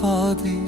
பாதி.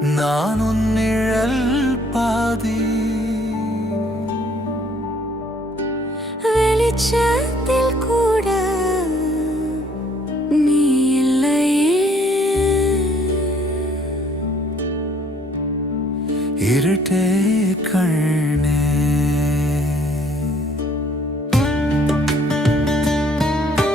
நான் உன் நிழல் பாதி. வெளிச்சத்தில் கூட நீ இல்லையே. இருட்டே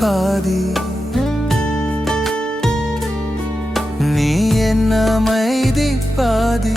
பாதி. நீ என் அமைதி பாதி.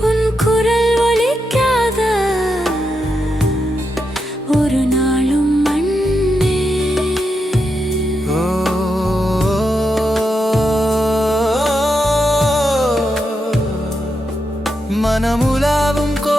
உன் குரல் ஒலிக்காத. ஒரு நாளும் மண்ணே. ஓ. மனமுலாவும் நீ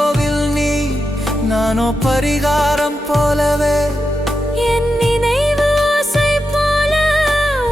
நானோ பரிகாரம் போலவே. என் நினைவு ஓசை போல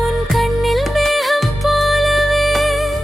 உன் கண்ணில் மேகம் போலவே.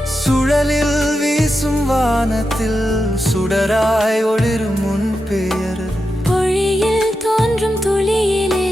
சுழலில் வீசும் வானத்தில் சுடராய் ஒளிரும் முன் பெயர். பொழியில் தோன்றும் துளியிலே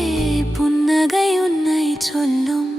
புன்னகை உன்னை சொல்லும்.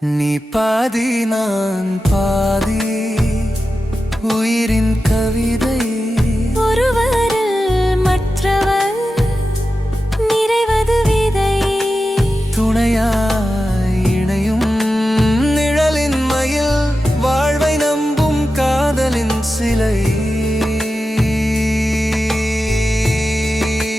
நீ பாதி நான் பாதி. உயிரின் கவிதை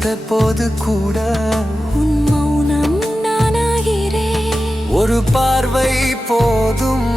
பேசாத போது கூட. உன் மௌனம் நானாகிறேன். ஒரு பார்வை போதும்.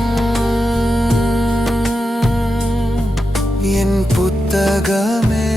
என் புத்தகமே.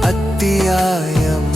அத்தியாயம்.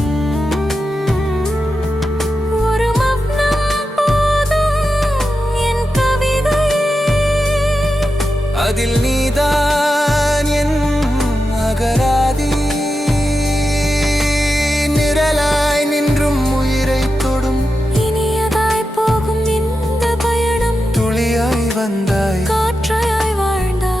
வந்தாய் காற்றாய் வாழ்ந்தாய்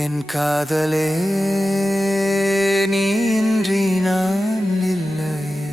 என் காதலே நீ இன்றி நான் இல்லையே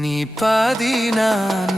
நீ பாதி நான்